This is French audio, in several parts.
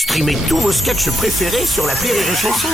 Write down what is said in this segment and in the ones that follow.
Streamez tous vos sketchs préférés sur la Rire et Chanson.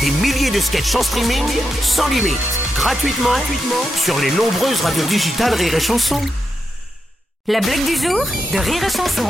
Des milliers de sketchs en streaming, sans limite, gratuitement, gratuitement sur les nombreuses radios digitales Rire et Chanson. La blague du jour de Rire et Chanson.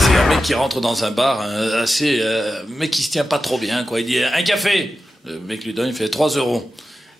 C'est un mec qui rentre dans un bar, un assez, euh, mec qui se tient pas trop bien, quoi. Il dit un café. Le mec lui donne, il fait 3 euros.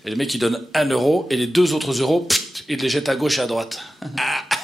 Et le mec il donne 1 euro et les deux autres euros, pff, il les jette à gauche et à droite.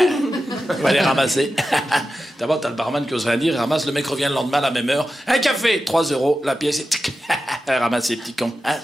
il va les ramasser. D'abord, t'as le barman qui ose rien dire, il ramasse, le mec revient le lendemain à la même heure. Un café, 3 euros, la pièce, et ramasse les petits cons. hein.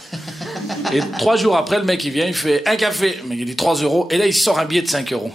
Et trois jours après, le mec il vient, il fait un café. Mec il dit 3 euros, et là il sort un billet de 5 euros.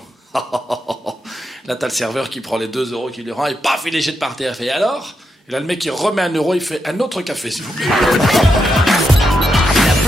Là, t'as le serveur qui prend les 2 euros qui lui rend et paf, il les jette par terre. Et alors? Et là, le mec, il remet un euro, il fait un autre café, s'il vous plaît. La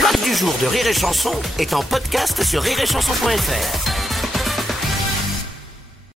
blague du jour de Rire et Chanson est en podcast sur rireetchanson.fr.